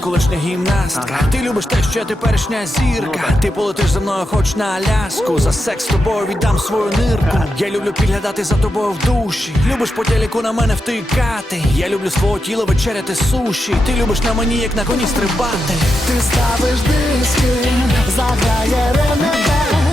колишня гімнастка. Ти любиш те, що я теперішня зірка. Ти полетиш за мною, хоч на Аляску. За секс з тобою віддам свою нирку. Я люблю підглядати за тобою в душі. Любиш по телеку на мене втикати. Я люблю свого тіла вечеряти суші. Ти любиш на мені, як на коні стрибати. Ти ставиш диски, заграє РНБ,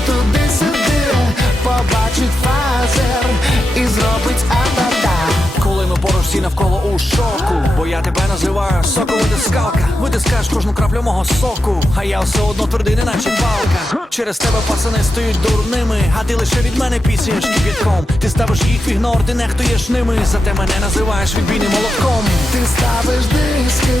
тебе називаю соковитискалка. Витискаєш кожну краплю мого соку, а я все одно твердий, не наче палка. Через тебе пацани стають дурними, а ти лише від мене пісяєш кип'ятком. Ти ставиш їх в ігнор, ти нехтуєш ними, зате мене називаєш відбійним молотком. Ти ставиш диски,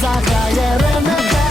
заграє РНБ,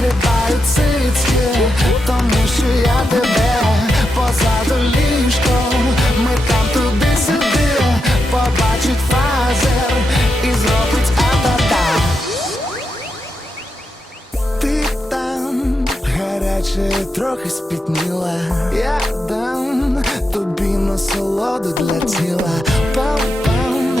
гаряче, трохи спітніла. Я дам тобі насолоду для тіла. Пам-пам,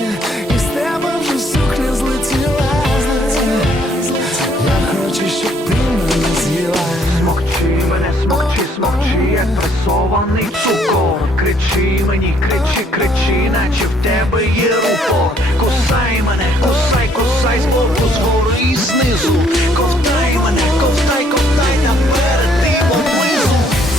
і тебе вже сукня злетіла. Я хочу, щоб ти мене з'їла. Смокчи мене, смокчи, смокчи, як пресований цукор. Кричи мені, кричи, кричи, наче в тебе є